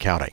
Counting.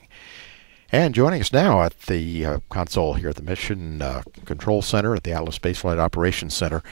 And joining us now at the uh, console here at the Mission uh, Control Center at the Atlas Space Flight Operations Center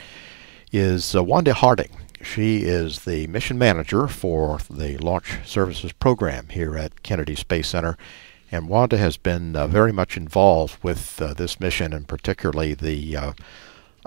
is uh, Wanda Harding. She is the mission manager for the Launch Services Program here at Kennedy Space Center. And Wanda has been uh, very much involved with uh, this mission and particularly the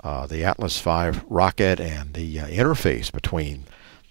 uh, the Atlas V rocket and the interface between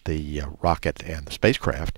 the rocket and the spacecraft.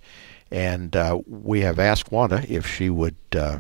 And uh, we have asked Wanda if she would uh,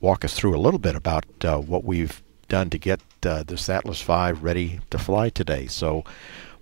walk us through a little bit about uh, what we've done to get uh, this Atlas V ready to fly today. So,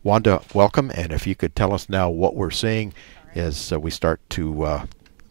Wanda, welcome. And if you could tell us now what we're seeing as uh, we start to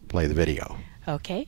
play the video. Okay.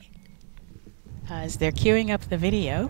as they're queuing up the video,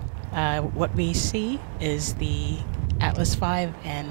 what we see is the Atlas V and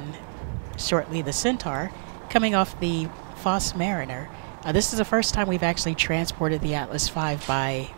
shortly the Centaur coming off the Foss Mariner. Uh, this is the first time we've actually transported the Atlas V by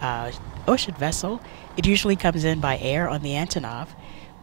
uh, ocean vessel. It usually comes in by air on the Antonov,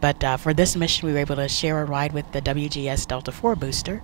but uh, for this mission we were able to share a ride with the WGS Delta IV booster.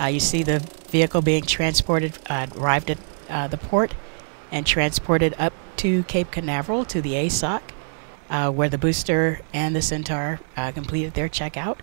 Uh, you see the vehicle being transported, uh, arrived at uh, the port, and transported up to Cape Canaveral to the ASOC where the booster and the Centaur completed their checkout.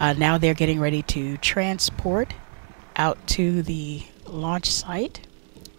Now they're getting ready to transport out to the launch site.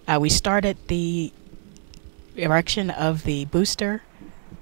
Uh, we started the erection of the booster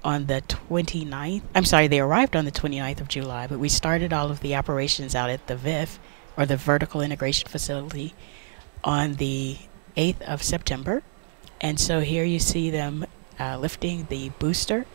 on the 29th. I'm sorry, they arrived on the 29th of July, but we started all of the operations out at the VIF, or the Vertical Integration Facility, on the 8th of September. And so here you see them uh, lifting the booster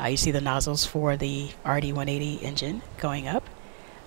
uh, you see the nozzles for the RD-180 engine going up.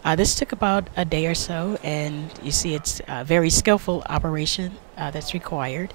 Uh, this took about a day or so, and you see it's a very skillful operation uh, that's required,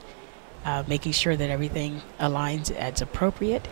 uh, making sure that everything aligns as appropriate.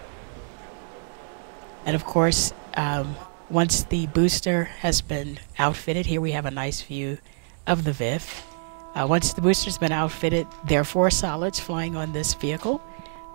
And of course, um, once the booster has been outfitted, here we have a nice view of the VIF. Uh, once the booster's been outfitted, there are four solids flying on this vehicle.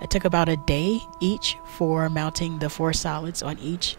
It took about a day each for mounting the four solids on each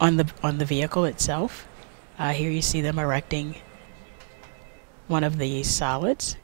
on the on the vehicle itself. Uh, here you see them erecting one of the solids.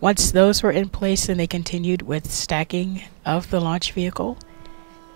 Once those were in place, then they continued with stacking of the launch vehicle,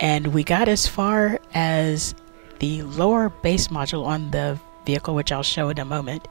and we got as far as the lower base module on the vehicle, which I'll show in a moment,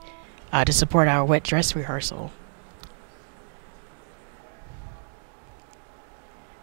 uh, to support our wet dress rehearsal.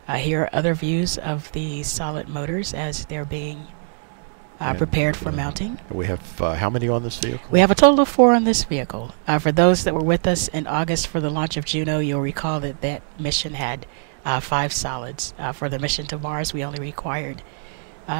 Uh, here are other views of the solid motors as they're being uh, prepared for mounting. We have uh, how many on this vehicle? We have a total of four on this vehicle. Uh, for those that were with us in August for the launch of Juno, you'll recall that that mission had uh, five solids. Uh, for the mission to Mars, we only required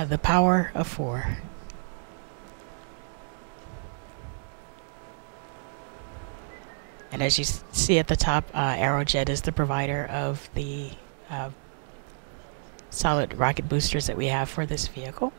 the power of four. And as you see at the top, Aerojet is the provider of the solid rocket boosters that we have for this vehicle.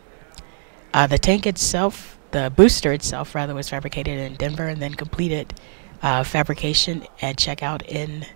Uh, the tank itself, the booster itself rather, was fabricated in Denver and then completed uh, fabrication and checkout in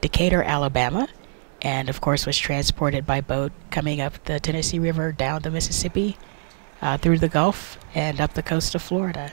Decatur, Alabama, and of course was transported by boat coming up the Tennessee River, down the Mississippi, uh, through the Gulf, and up the coast of Florida.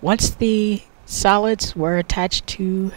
Once the solids were attached to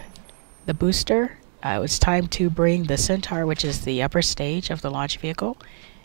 the booster. Uh, it was time to bring the Centaur, which is the upper stage of the launch vehicle,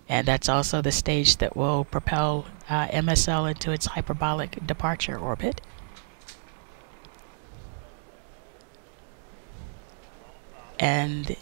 and that's also the stage that will propel uh, MSL into its hyperbolic departure orbit. And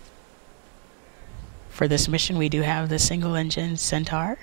for this mission, we do have the single engine Centaur.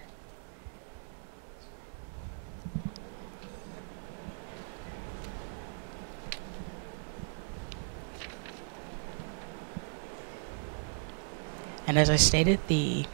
And as I stated, the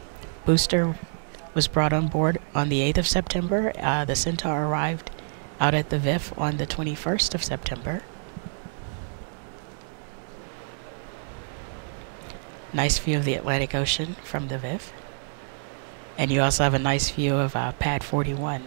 booster was brought on board on the 8th of September. Uh, the Centaur arrived out at the VIF on the 21st of September. Nice view of the Atlantic Ocean from the VIF. And you also have a nice view of uh, Pad 41.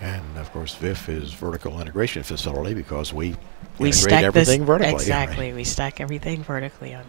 And of course, VIF is vertical integration facility because we, we integrate everything this, vertically. Exactly, right? we stack everything vertically on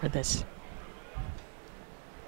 for this.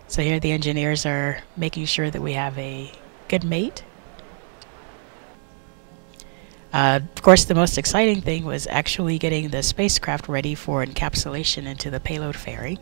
So here the engineers are making sure that we have a good mate. Uh, of course, the most exciting thing was actually getting the spacecraft ready for encapsulation into the payload fairing.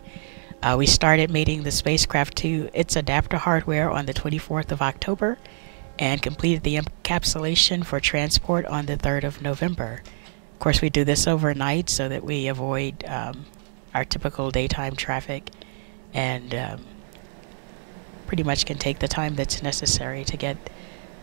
Uh, we started mating the spacecraft to its adapter hardware on the 24th of October and completed the encapsulation for transport on the 3rd of November. Of course, we do this overnight so that we avoid um, our typical daytime traffic and um, pretty much can take the time that's necessary to get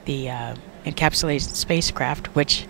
the uh, encapsulated spacecraft, which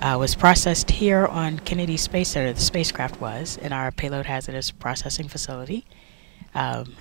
uh, was processed here on Kennedy Space Center. The spacecraft was in our payload hazardous processing facility, um,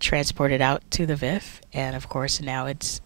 transported out to the VIF, and of course now it's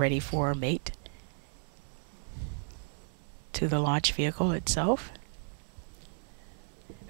ready for mate to the launch vehicle itself.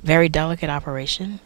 Very delicate operation.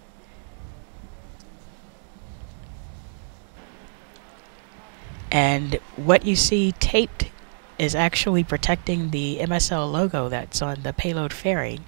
And what you see taped is actually protecting the MSL logo that's on the payload fairing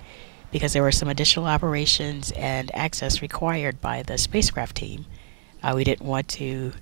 because there were some additional operations and access required by the spacecraft team. Uh, we didn't want to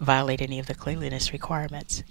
violate any of the cleanliness requirements.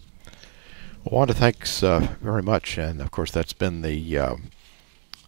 Well, Wanda, thanks uh, very much. And of course, that's been the um,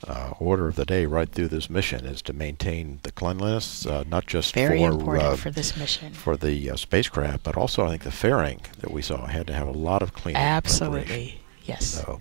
uh, order of the day right through this mission is to maintain the cleanliness, uh, not just Very for important uh, for this mission. for the uh, spacecraft, but also I think the fairing that we saw had to have a lot of cleaning. Absolutely. Yes. So,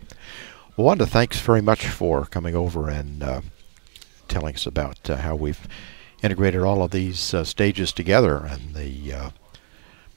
well, Wanda, thanks very much for coming over and uh, telling us about uh, how we've integrated all of these uh, stages together and the uh,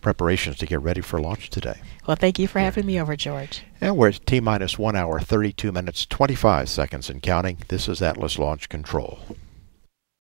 preparations to get ready for launch today. Well, thank you for having me over, George. And we're at T minus one hour, 32 minutes, 25 seconds and counting. This is Atlas Launch Control.